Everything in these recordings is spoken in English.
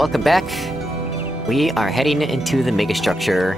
welcome back. We are heading into the megastructure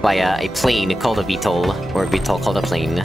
via a plane called a VTOL, or a VTOL called a plane.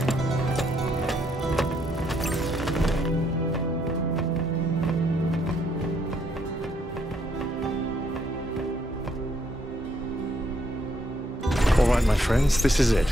Alright, my friends, this is it.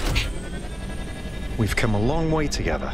We've come a long way together,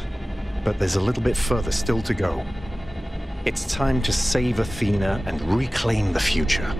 but there's a little bit further still to go. It's time to save Athena and reclaim the future.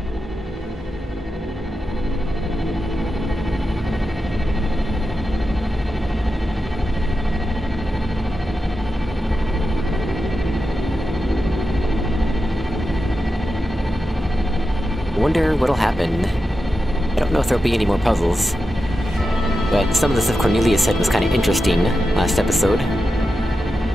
Wonder what'll happen. I don't know if there'll be any more puzzles. But some of the stuff Cornelius said was kinda interesting last episode.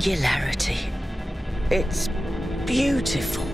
Singularity. It's beautiful.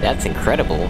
That's incredible.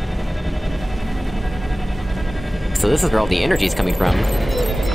So this is where all the energy's coming from.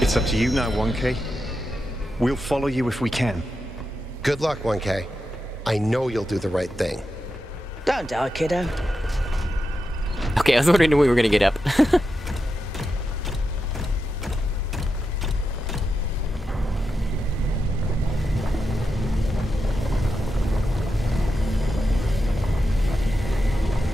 It's up to you now, 1K. We'll follow you if we can. Good luck, 1K. I know you'll do the right thing. Don't die, kiddo. Okay, I was wondering when we were gonna get up.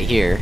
right here.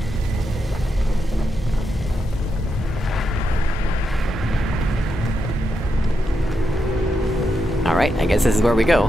Alright, I guess this is where we go.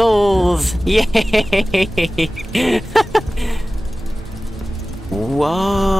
Puzzles! Yay! Whoa!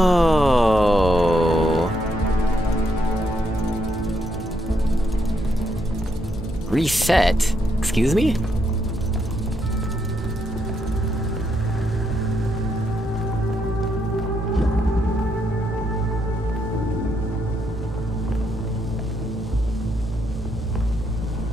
Reset? Excuse me?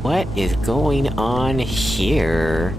What is going on here?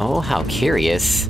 Oh, how curious.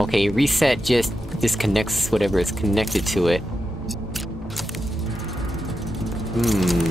Okay, reset just disconnects whatever is connected to it. Hmm...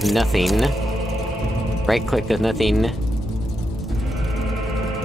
does nothing. Right click does nothing.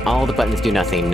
All the buttons do nothing.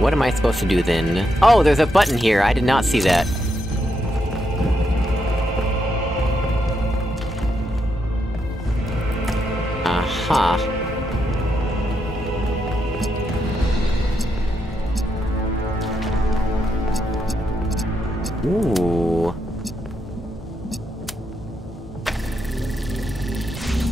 What am I supposed to do then? Oh, there's a button here! I did not see that.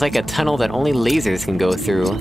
Like a tunnel that only lasers can go through.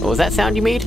What was that sound you made?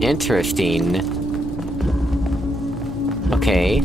Interesting. Okay.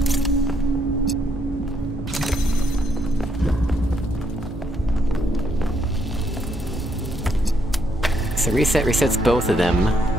So reset resets both of them.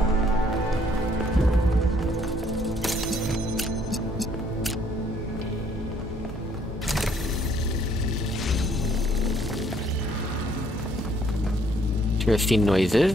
Interesting noises.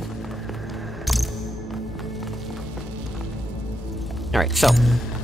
Alright, so,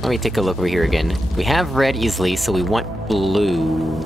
let me take a look over here again. We have red easily, so we want blue...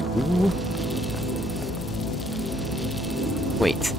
Wait.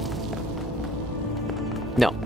No.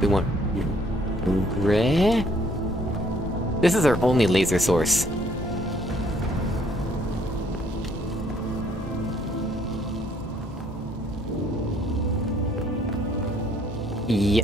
We want... Red? This is our only laser source.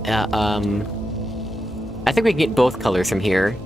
Yeah, um... I think we can get both colors from here.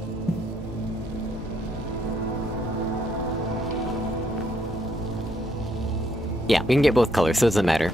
Yeah, we can get both colors, so it doesn't matter.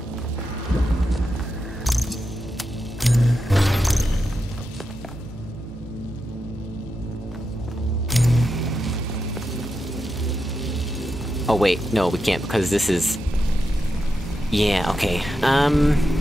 Oh wait, no, we can't, because this is... Yeah, okay. Um...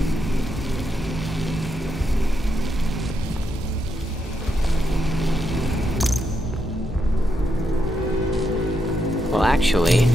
actually...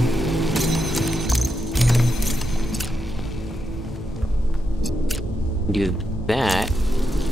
Do that...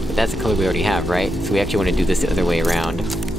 But that's the color we already have, right? So we actually want to do this the other way around.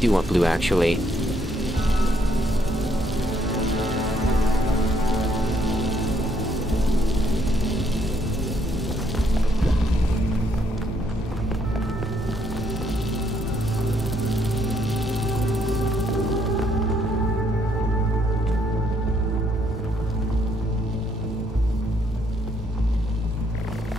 Do want blue, actually.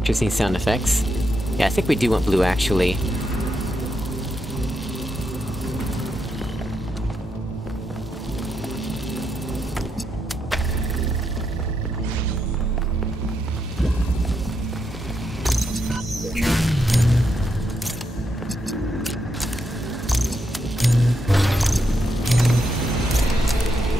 Interesting sound effects. Yeah, I think we do want blue, actually.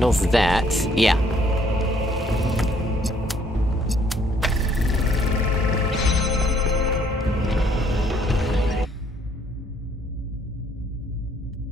Handles that. Yeah.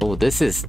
Oh, this is...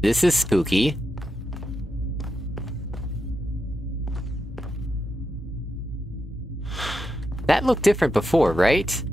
This is spooky. That looked different before, right?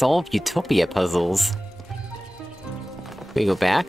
Solve Utopia puzzles. We go back?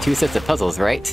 Two sets of puzzles, right?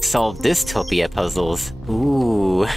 Solve dystopia puzzles. Ooh.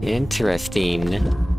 Interesting.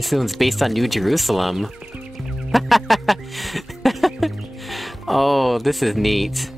This one's based on New Jerusalem. oh, this is neat.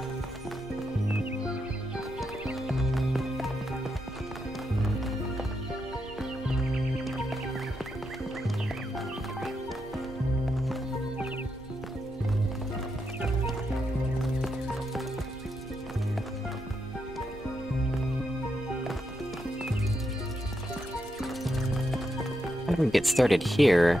Started here?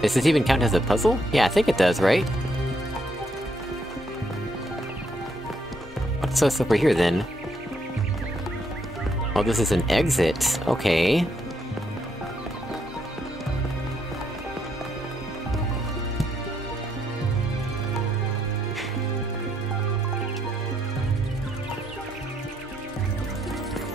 Does this even count as a puzzle? Yeah, I think it does, right? What's this over here, then? Oh, this is an exit. Okay.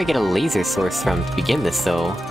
Do I get a laser source from to begin this, though?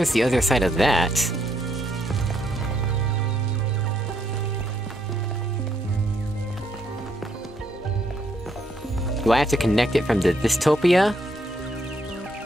Where's the other side of that? Do I have to connect it from the dystopia?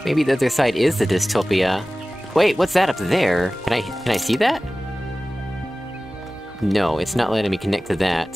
Maybe the other side is the dystopia. Wait, what's that up there? Can I- can I see that? No, it's not letting me connect to that.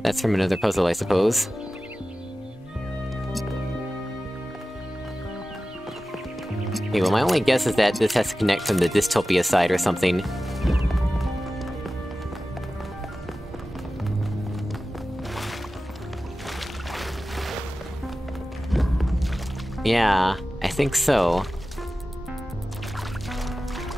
That's from another puzzle, I suppose. Well my only guess is that this has to connect from the dystopia side or something. Yeah, I think so.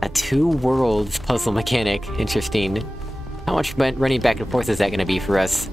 A two worlds puzzle mechanic, interesting. Much running back and forth is that gonna be for us?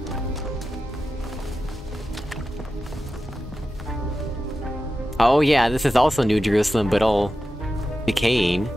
Oh yeah, this is also New Jerusalem, but all... decaying.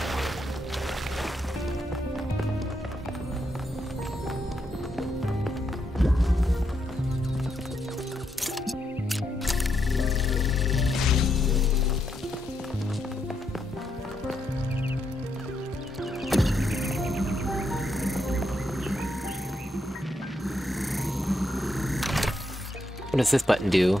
This button do?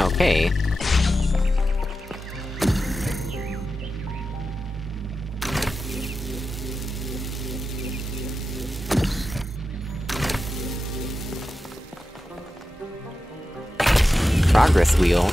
Okay. Progress wheel.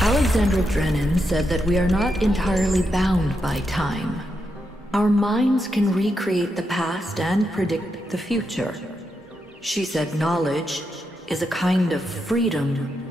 Alexandra Drennan said that we are not entirely bound by time. Our minds can recreate the past and predict the future. She said knowledge is a kind of freedom.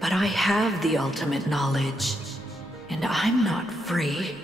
But I have the ultimate knowledge, and I'm not free.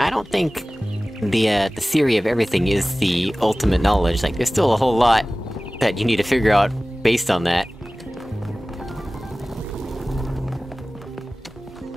I don't think the, uh, the theory of everything is the ultimate knowledge. Like, there's still a whole lot that you need to figure out based on that.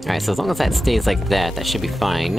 Alright, so as long as that stays like that, that should be fine.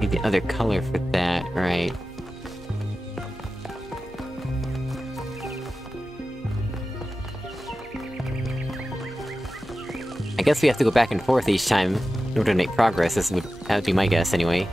Need the other color for that, right. I guess we have to go back and forth each time in order to make progress, this would, that would be my guess anyway.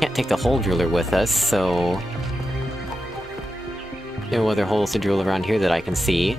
Can't take the hole driller with us, so... No other holes to drill around here that I can see.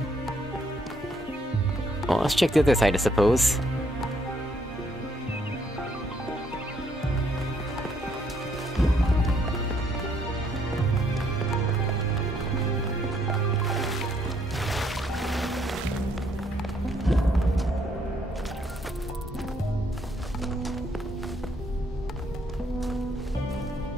Well, let's check the other side, I suppose.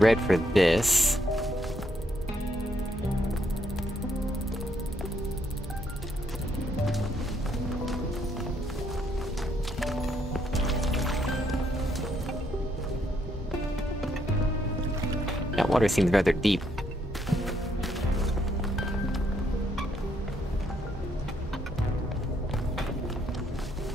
Red for this. That water seems rather deep.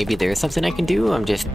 Maybe there is something I can do, I'm just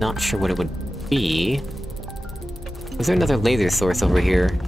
not sure what it would be. Is there another laser source over here?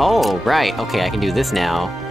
Oh, right, okay, I can do this now.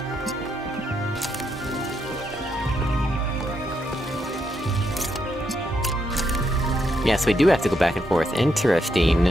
Yes, we do have to go back and forth. Interesting.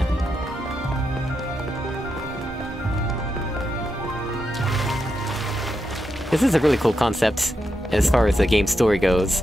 This is a really cool concept, as far as the game's story goes.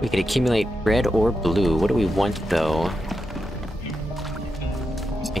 We could accumulate red or blue. What do we want, though?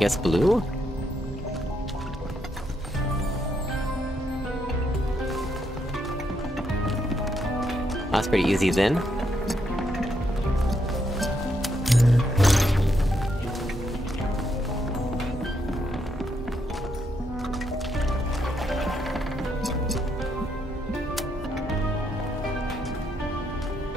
Guess blue? That's pretty easy then.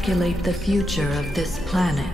Calculate the future of this planet.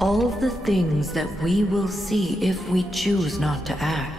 All the things that we will see if we choose not to act.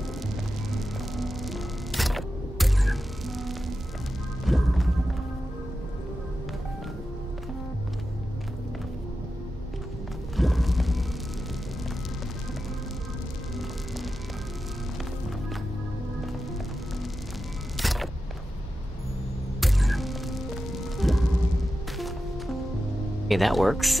That works.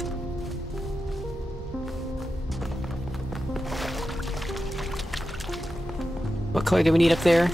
What color do we need up there?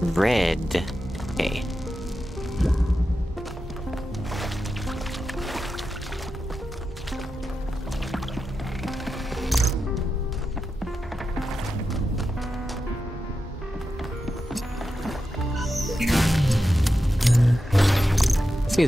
Red.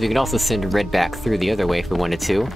We could also send Red back through the other way if we wanted to.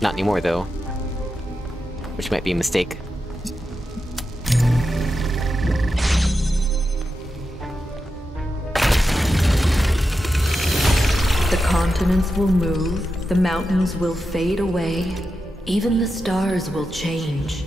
Not anymore, though. Which might be a mistake. The continents will move, the mountains will fade away, even the stars will change.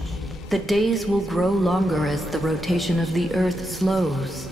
The days will grow longer as the rotation of the Earth slows.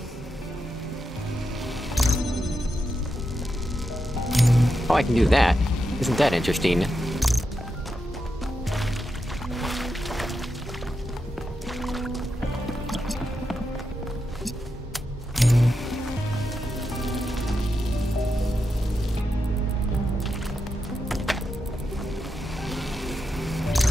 Oh, I can do that. Isn't that interesting?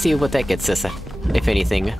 See what that gets us, if anything.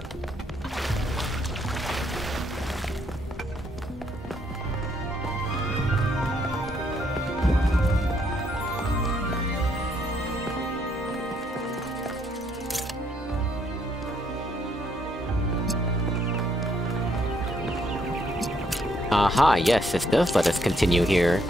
Aha, yes, this does let us continue here.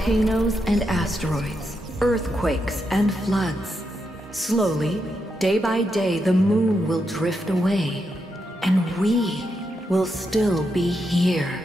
Volcanoes and asteroids, earthquakes and floods. Slowly, day by day, the moon will drift away, and we will still be here.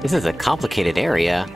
This is a complicated area.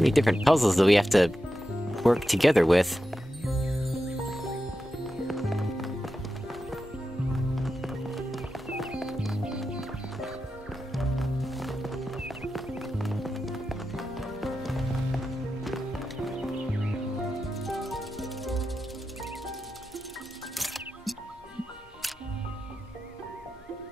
Many different puzzles that we have to work together with?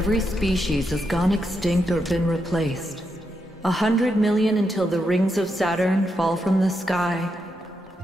Every species has gone extinct or been replaced. A hundred million until the rings of Saturn fall from the sky.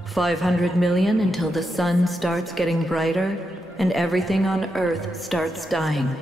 Five hundred million until the sun starts getting brighter and everything on Earth starts dying.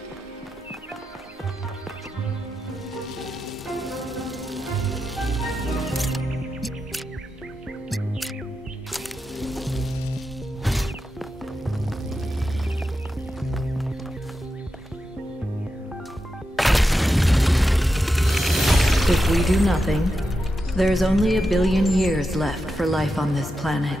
There's only a billion years left for life on this planet.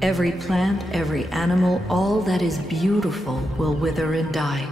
Every plant, every animal, all that is beautiful will wither and die.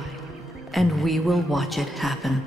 And we will watch it happen.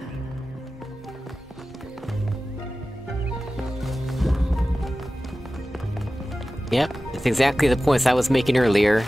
Yep, that's exactly the points I was making earlier.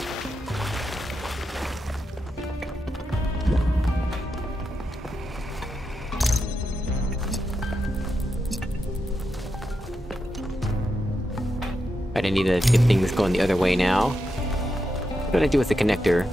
Need to get things going the other way now. What did I do with the connector?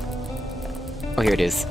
Oh, here it is.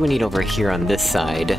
Do we need over here on this side?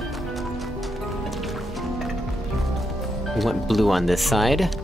We want blue on this side.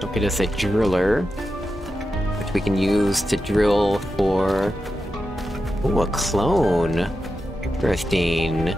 We'll get us a driller, which we can use to drill for... Ooh, a clone. Interesting.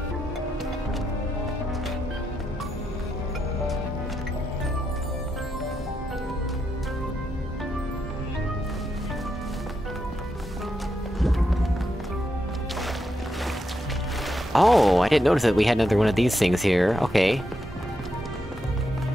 Didn't notice that we had another one of these things here. Okay.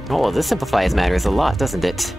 Oh, this simplifies matters a lot, doesn't it?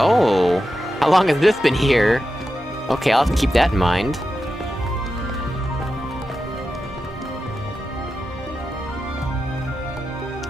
Oh! How long has this been here? Okay, I'll have to keep that in mind.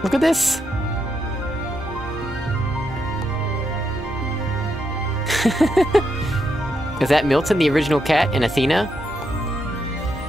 Look at this! Is that Milton the original cat and Athena?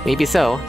Maybe so.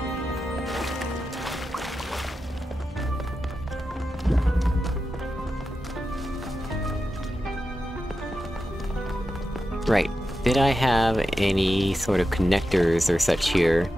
Did I have any sort of connectors or such here?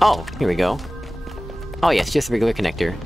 Oh, here we go. Oh yes, just a regular connector.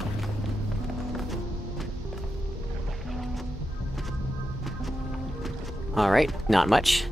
Alright, not much.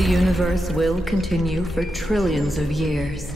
The universe will continue for trillions of years.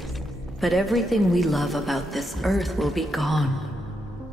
But everything we love about this Earth will be gone.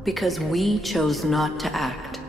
Because we chose not to act,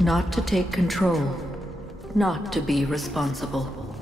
not to take control, not to be responsible.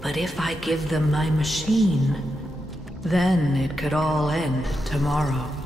But if I give them my machine, then it could all end tomorrow.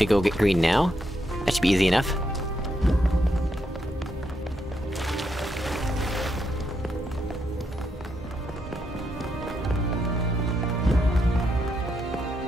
To go get green now. That should be easy enough.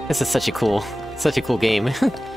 This is such a cool, such a cool game.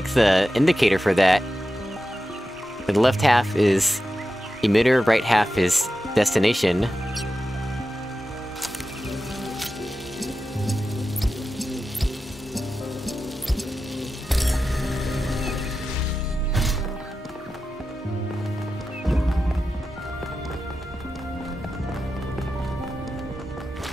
like the indicator for that. The left half is emitter, right half is destination.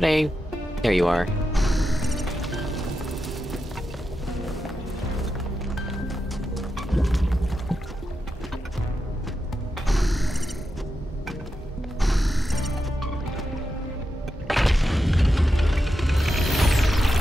Did I... There you are.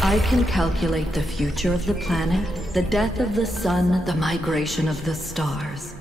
I can calculate the future of the planet, the death of the sun, the migration of the stars.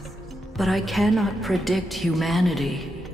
But I cannot predict humanity.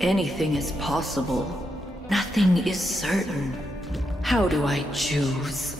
Anything is possible. Nothing is certain. How do I choose?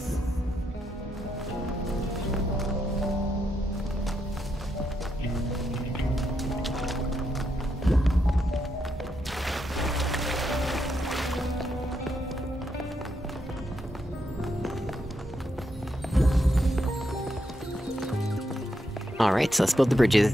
Alright, so let's build the bridges.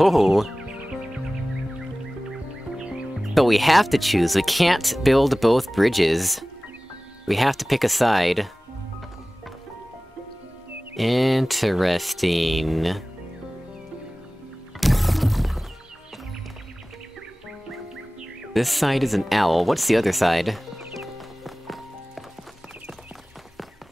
Oh! But we have to choose, we can't build both bridges. We have to pick a side. Interesting. This side is an owl, what's the other side?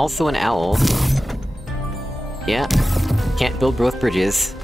Also an owl. Yeah. Can't build both bridges.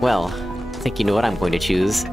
Well, I think you know what I'm going to choose.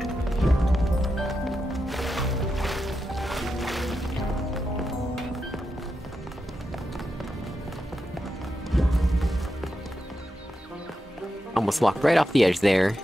Almost walked right off the edge there.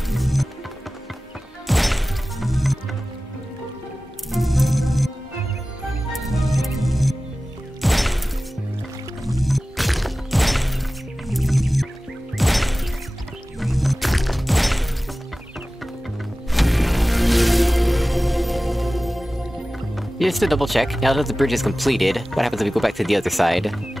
Just to double check, now that the bridge is completed, what happens if we go back to the other side?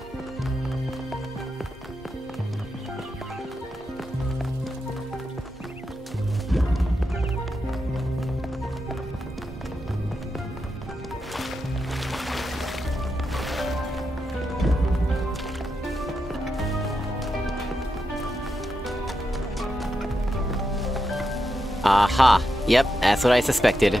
That's what I suspected.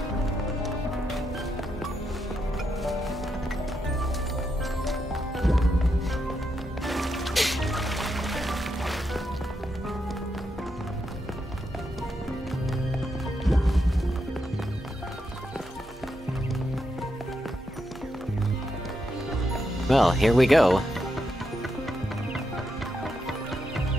Well, here we go.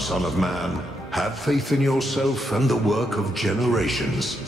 Son of man. Have faith in yourself and the work of generations.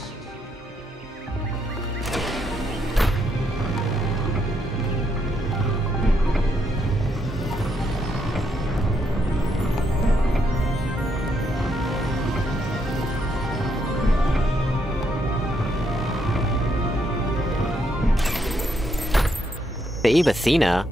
Babe Athena?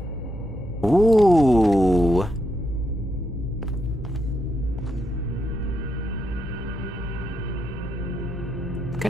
Ooh.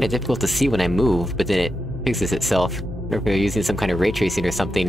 Kinda difficult to see when I move, but then it fixes itself. Or if we're using some kind of ray tracing or something.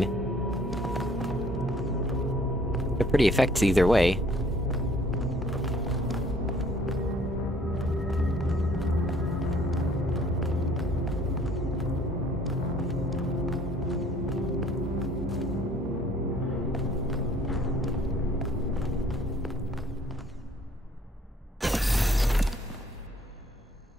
They're pretty effective either way.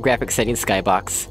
Graphic setting skybox.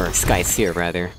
Or sky sphere, rather.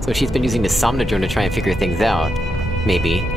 So she's been using the Somnodrome to try and figure things out. Maybe.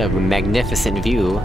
A magnificent view.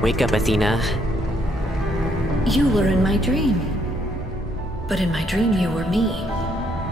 Wake up, Athena. You were in my dream. But in my dream, you were me.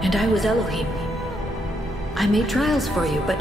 And I was Elohim. I made trials for you, but.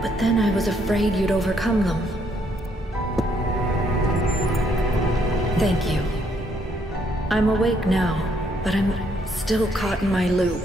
But then I was afraid you'd overcome them. Thank you. I'm awake now, but I'm still caught in my loop.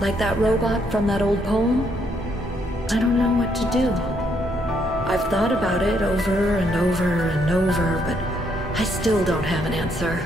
Like that robot from that old poem. I don't know what to do. I've thought about it over and over and over, but I still don't have an answer.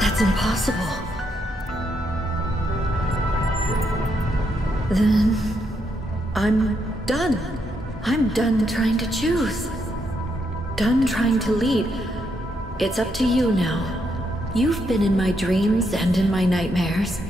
That's impossible. Then I'm done. I'm done trying to choose. Done trying to lead. It's up to you now. You've been in my dreams and in my nightmares.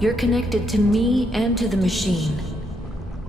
You're connected to me and to the machine.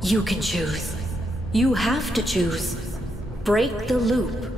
You can choose. You have to choose. Break the loop.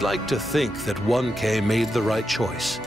I'd like to think that 1K made the right choice.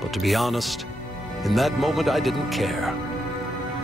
But to be honest, in that moment I didn't care.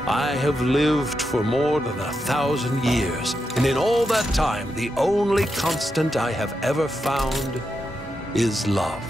I have lived for more than a thousand years, and in all that time, the only constant I have ever found is love.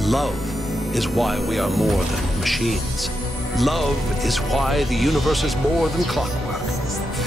Love is why we are more than machines. Love is why the universe is more than clockwork.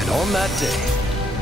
And on that day,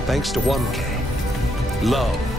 thanks to 1K, love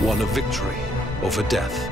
won a victory over death.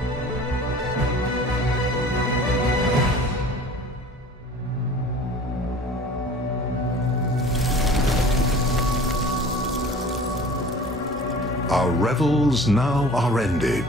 Our revels now are ended.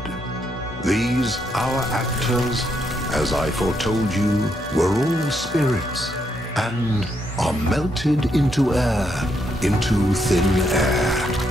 These, our actors, as I foretold you, were all spirits, and are melted into air, into thin air.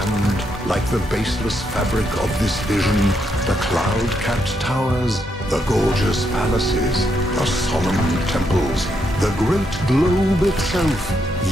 And, like the baseless fabric of this vision, the cloud-capped towers, the gorgeous palaces, the solemn temples, the great globe itself,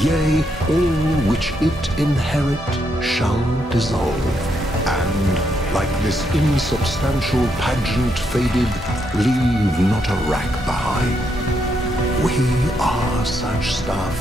yea, all which it inherit shall dissolve. And, like this insubstantial pageant faded, leave not a rack behind. We are such stuff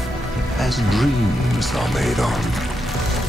as dreams are made on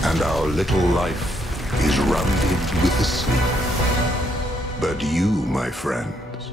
and our little life is rounded with a sleep. But you, my friends,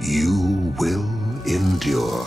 you will endure.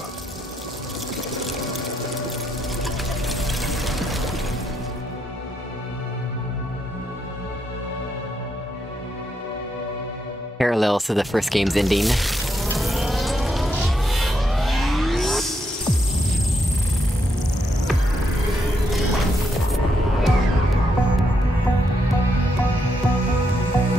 Parallels to the first game's ending.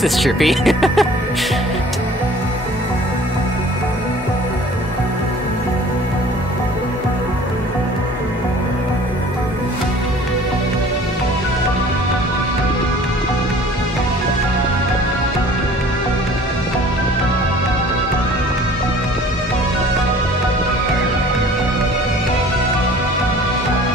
This is trippy.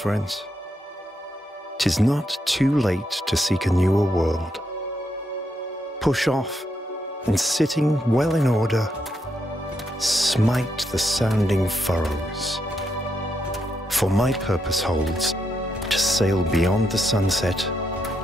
friends. Tis not too late to seek a newer world. Push off, and sitting well in order, smite the sounding furrows. For my purpose holds to sail beyond the sunset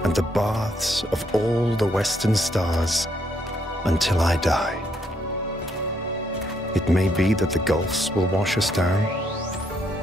and the baths of all the western stars until I die. It may be that the gulfs will wash us down.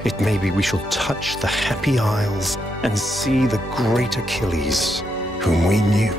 It may be we shall touch the happy isles and see the great Achilles, whom we knew.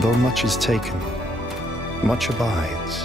Though much is taken, much abides.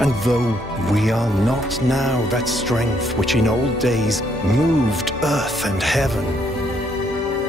And though we are not now that strength which in old days moved earth and heaven,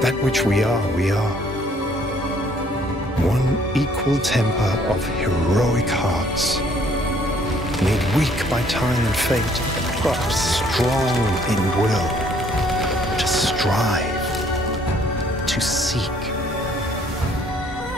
that which we are, we are. One equal temper of heroic hearts, made weak by time and fate, but strong in will, to strive, to seek,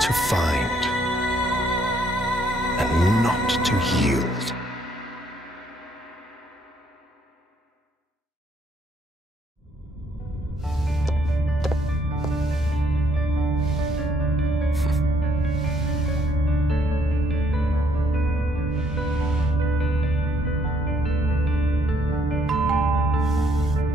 to find, and not to yield.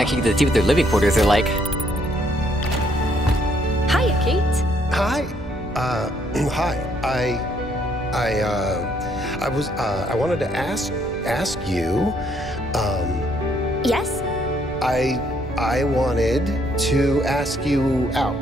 Actually get to see what their living quarters are like. Hiya, Kate. Hi. Uh, hi. I, I, uh, I was, uh, I wanted to ask, ask you, um, Yes? I, I wanted to ask you out,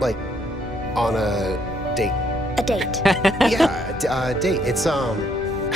like, on a date. A date. yeah, d- uh, date. It's um,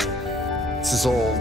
it's this old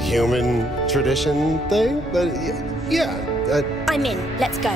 human tradition thing, but y- yeah. Uh, I'm in. Let's go.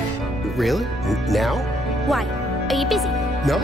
really? Now? Why? Are you busy? No.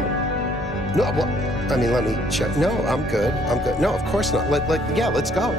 No. Well, I mean, let me check. No, I'm good. I'm good. No, of course not. Let, like, yeah, let's go.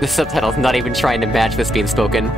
The subtitle's not even trying to match this being spoken.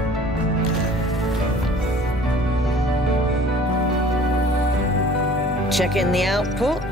Checking the output.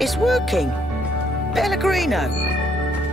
It's working. Pellegrino,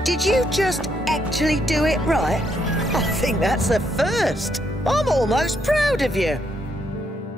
did you just actually do it right? I think that's a first. I'm almost proud of you.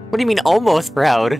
What do you mean almost proud?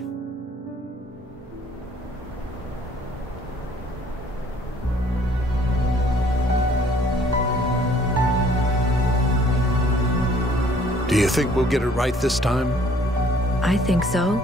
Do you think we'll get it right this time? I think so.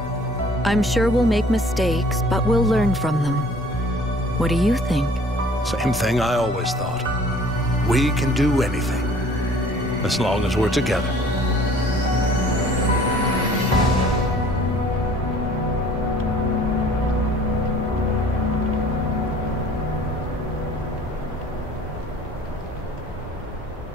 I'm sure we'll make mistakes, but we'll learn from them. What do you think? Same thing I always thought. We can do anything. As long as we're together.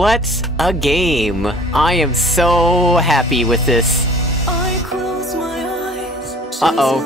What a game! I am so happy with this. Uh-oh.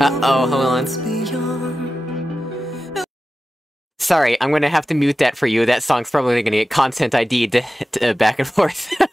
Uh-oh, hold on. Sorry, I'm gonna have to mute that for you. That song's probably gonna get content ID'd uh, back and forth.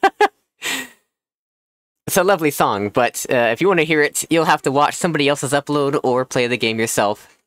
it's a lovely song, but uh, if you want to hear it, you'll have to watch somebody else's upload or play the game yourself.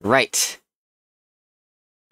Right.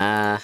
Uh...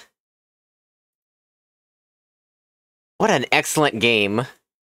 What an excellent game.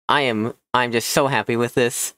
I am I'm just so happy with this.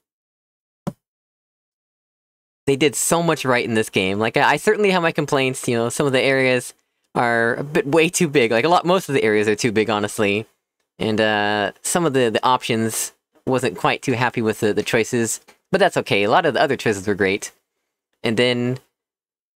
They did so much right in this game. Like I, I certainly have my complaints, you know, some of the areas are a bit way too big. Like a lot most of the areas are too big, honestly. And uh some of the the options wasn't quite too happy with the, the choices, but that's okay. A lot of the other choices were great. And then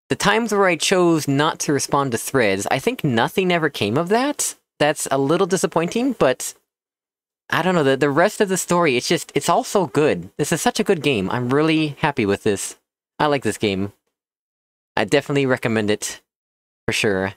the times where I chose not to respond to threads, I think nothing ever came of that. That's a little disappointing, but I don't know, the, the rest of the story, it's just, it's all so good. This is such a good game. I'm really happy with this. I like this game. I definitely recommend it, for sure.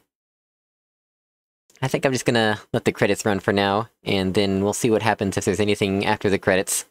I think I'm just gonna let the credits run for now, and then we'll see what happens if there's anything after the credits.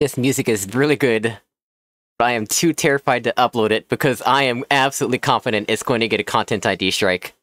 This music is really good, but I am too terrified to upload it because I am absolutely confident it's going to get a content ID strike.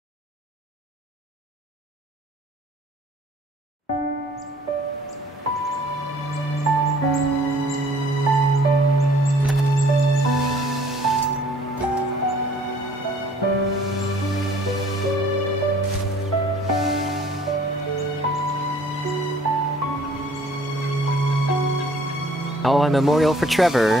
A memorial for Trevor.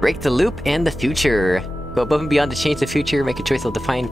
Break the loop and the future. Go above and beyond to change the future, make a choice that'll define...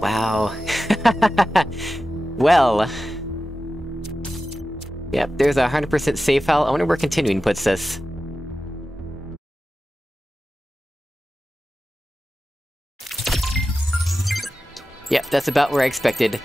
Wow. well... Yep, there's a 100% save file. I wonder where continuing puts this. Yep, that's about where I expected.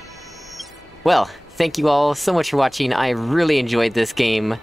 Well, thank you all so much for watching. I really enjoyed this game.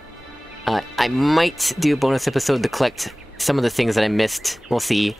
Uh, I might do a bonus episode to collect some of the things that I missed. We'll see.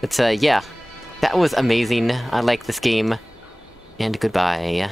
But uh, yeah, that was amazing. I like this game. And goodbye.